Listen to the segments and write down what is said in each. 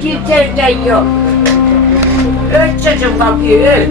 Kimseden yok. Üç çocuk bakıyor, üç.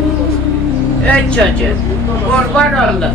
Üç çocuk. Kurban oldu.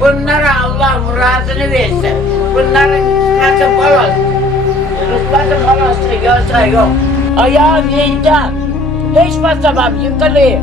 Bunlara Allah muradını versin. Bunların kısmeti bol olsun. Kısmeti bol olsun, yoksa yok. Ayağım yiyeceğim. Hiç basamam, yıkılıyor.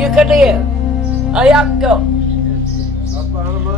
Yıkılıyor. Ayak yok.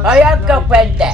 Ayak yok bende.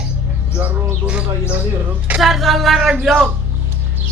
Yarın olduğuna da inanıyorum. Sargallarım yok.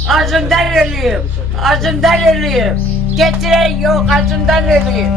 Ağzımdan ölüyorum. Ağzımdan ölüyorum. Getiren yok, ağzımdan ölüyorum.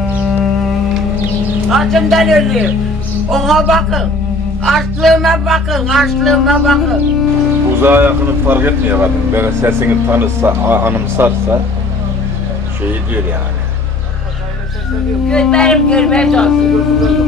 Ağzımdan ölüyorum. Ona bakın. Açlığıma bakın, açlığıma bakın. Uzağa yakını fark etmiyor kadın. Böyle sesini tanırsa, anımsarsa şey diyor yani. Gözlerim görmez olsun.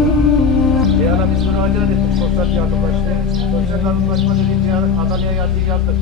Bir ara biz müracaat ettik sosyal yardımlaşmaya. Sosyal yardımlaşma dediğim yani Adana'ya geldiği yaptık.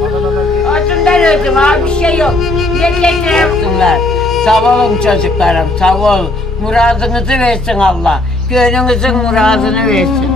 Adana'dan bir Ağzımdan öldüm abi bir şey yok. Ne getiriyorsunlar? Sağ olun çocuklarım, sağ ol. Muradınızı versin Allah. Gönlünüzün muradını versin.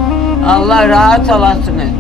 Allah rahat olasınız.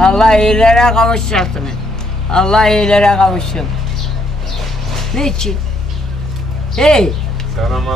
Allah iyilere kavuşasınız. Allah iyilere kavuşun. Niçin? Hey,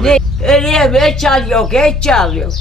ne? Ölüye hiç çal yok, hiç çal yok.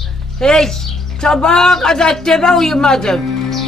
Hiç. Sabaha kadar tebe uyumadım.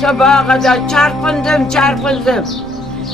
Sabaha kadar çarpındım, çarpındım.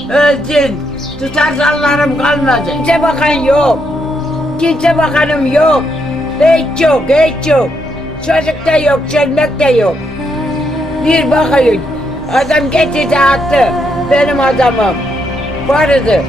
Öldün. Tutar zallarım kalmadı. Kimse bakan yok. Kimse bakanım yok. Hiç yok, hiç yok. Çocuk da yok, çölmek de yok. Bir bakayım. Adam getirdi attı. Benim adamım. Vardı.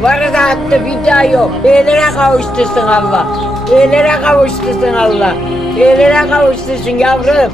Vardı attı bir daha yok. Eylere kavuştursun Allah. Eylere kavuştursun Allah. Eylere kavuştursun yavrum.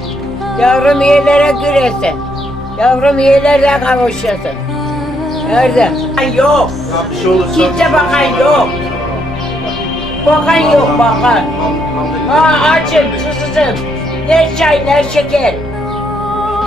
Yavrum eylere güresin. Yavrum eylere kavuşasın. Nerede? Yok. Kimse bakan yok. Bakan yok bakan. Ha açım, susuzum. Ne çay ne şeker.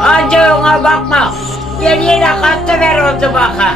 Anca ona bakma. Geriye kattı ver oldu bakan.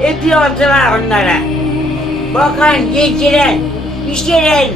Öpüyordular onlara. Bakan, geçiren, pişiren,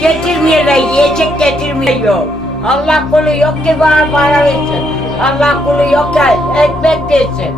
getirmiyorlar, yiyecek getirmiyor. Allah kulu yok ki bana para versin. Allah kulu yok ki ekmek versin.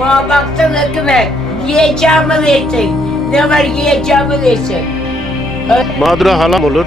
Bana baksın hükümet, yiyeceğimi versin. Ne var yiyeceğimi versin. Mağdura halam olur.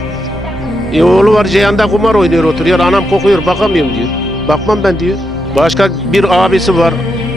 E oğlu var Ceyhan'da kumar oynuyor oturuyor. Anam kokuyor bakamıyorum diyor. Bakmam ben diyor. Başka bir abisi var.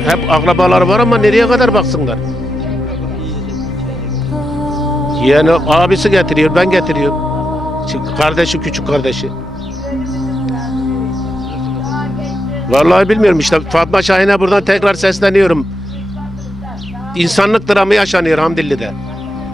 Hep akrabaları var ama nereye kadar baksınlar? Yani abisi getiriyor, ben getiriyorum. Kardeşi, küçük kardeşi. Vallahi bilmiyorum işte Fatma Şahin'e buradan tekrar sesleniyorum. İnsanlık dramı yaşanıyor Hamdilli'de.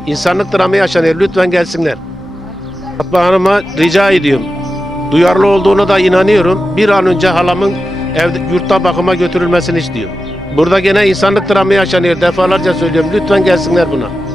İnsanlık dramı yaşanıyor. Lütfen gelsinler. Fatma Hanım'a rica ediyorum. Duyarlı olduğuna da inanıyorum. Bir an önce halamın evde, yurtta bakıma götürülmesini istiyor. Burada gene insanlık dramı yaşanıyor. Defalarca söylüyorum. Lütfen gelsinler buna.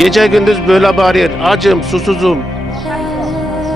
Gece gündüz böyle bağırıyor. Acım, susuzum.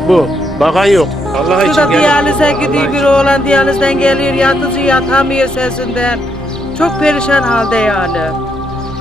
Bu. Bakan yok. Allah için diyalize gidiyor bir oğlan diyalizden geliyor yatıcı yatamıyor sesinden. Çok perişan halde yani.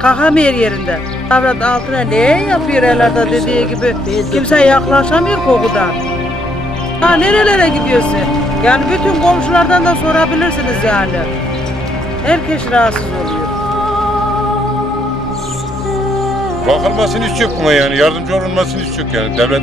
Kalkamıyor yerinde. Avrat altına ne yapıyor ellerde dediği gibi. Kimse yaklaşamıyor kokudan. Ha nerelere gidiyorsun? Yani bütün komşulardan da sorabilirsiniz yani. Herkes rahatsız oluyor. Bakılmasını istiyor buna yani. Yardımcı olunmasını istiyor yani. Devlet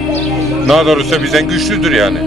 ne doğrusu bizden güçlüdür yani.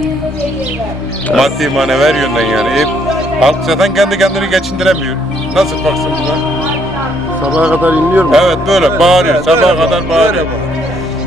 Maddi manever yönden yani. E, halk zaten kendi kendini geçindiremiyor. Nasıl baksın buna? Sabaha kadar inliyor mu? Evet böyle bağırıyor. Sabaha kadar bağırıyor.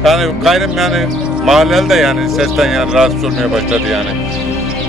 Yani gayrım yani mahalleli de yani sesten yani rahatsız olmaya başladı yani.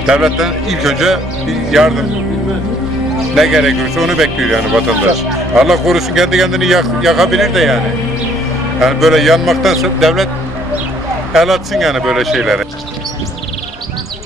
Devletten ilk önce bir yardım ne gerekiyorsa onu bekliyor yani vatandaş. Allah korusun kendi kendini yak, yakabilir de yani. Yani böyle yanmaktansa devlet el atsın yani böyle şeylere.